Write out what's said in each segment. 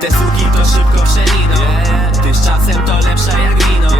Te suki to szybko przelino Ty czasem to lepsza jak wino.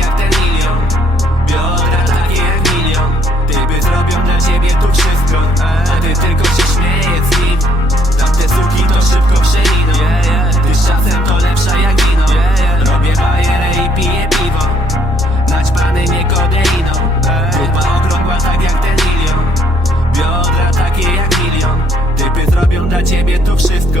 Dla ciebie to wszystko,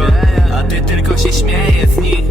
a ty tylko się śmiejesz z nich.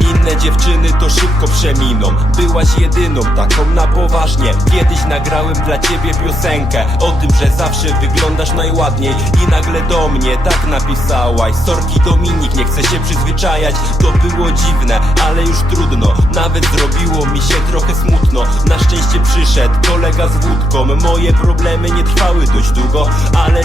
Inne dziewczyny to szybko przeminą. Byłaś jedyną, taką na poważnie. Kiedyś nagrałem dla ciebie piosenkę O tym, że zawsze wyglądasz najładniej. I nagle do mnie tak napisałaś Sorki Dominik, nie chcę się przyzwyczajać. To było dziwne, ale już trudno. Nawet zrobiło mi się trochę smutno. Na szczęście przyszedł kolega z wód Moje problemy nie trwały dość długo Ale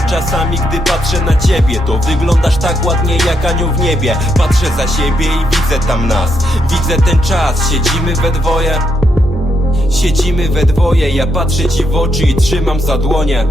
czasami, gdy patrzę na ciebie To wyglądasz tak ładnie jak anioł w niebie. Patrzę za siebie i widzę tam nas. Widzę ten czas, siedzimy we dwoje. Siedzimy we dwoje, ja patrzę ci w oczy i trzymam za dłonie.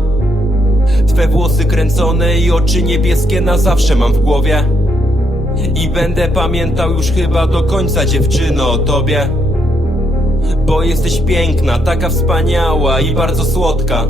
Twe włosy kręcone i oczy niebieskie na zawsze mam w głowie. I będę pamiętał już chyba do końca dziewczyno o tobie Bo jesteś piękna, taka wspaniała i bardzo słodka.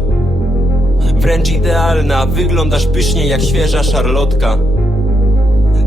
Wręcz idealna, wyglądasz pysznie jak świeża szarlotka.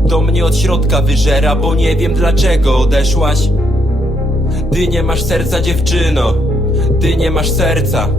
To mnie od środka wyżera, bo nie wiem dlaczego odeszłaś. Ty nie masz serca dziewczyno, ty nie masz serca.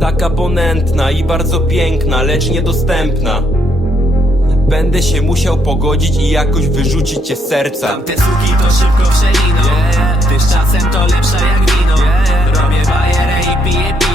Taka ponętna i bardzo piękna, lecz niedostępna Będę się musiał pogodzić i jakoś wyrzucić cię z serca. Tamte suki to szybko przeliną Ty z czasem to lepsza jak wino. Robię bajerę i piję piwo